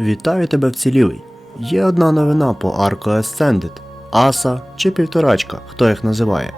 Вітаю тебе вцілілий. Є одна новина по Arco Ascended, Аса чи півторачка, хто їх називає.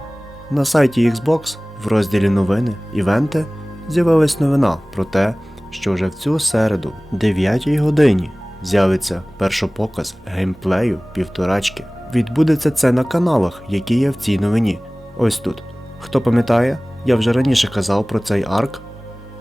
На сайті Xbox в розділі новини Івенти з'явилась новина про те, що вже в цю середу, 9 годині, з'явиться першопоказ геймплею півторачки. Відбудеться це на каналах, які є в цій новині. Ось тут. Хто пам'ятає, я вже раніше казав про цей арк,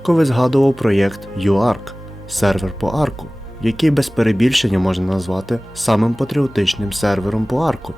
коли згадував проєкт UARC, сервер по арку, який без перебільшення можна назвати самим патріотичним сервером по арку,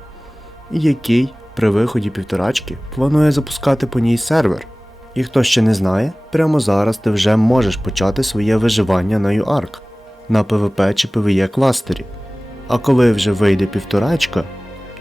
і який при виході півторачки планує запускати по ній сервер. І хто ще не знає, прямо зараз ти вже можеш почати своє виживання на UARC, на PvP чи PvE кластері. А коли вже вийде півторачка,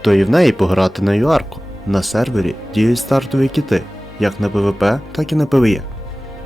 то і в неї пограти на UARC. На сервері діють стартові кіти, як на PvP, так і на PvE.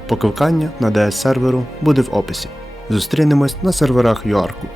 Покликання на DS серверу буде в описі. Зустрінемось на серверах ЮАРКу.